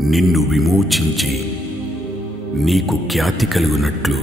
నిన్ను విమోచించి నీకు ఖ్యాతి కలుగునట్లు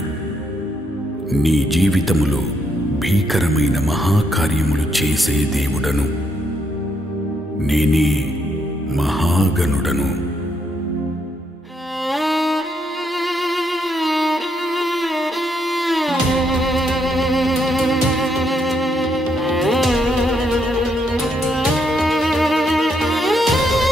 నీ జీవితములో భీకరమైన మహాకార్యములు చేసే దేవుడను. నేనే మహాగణుడను.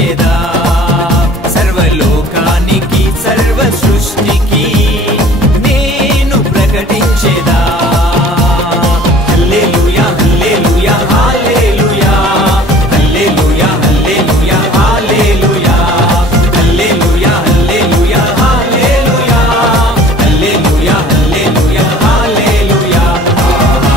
Rashida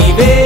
vive.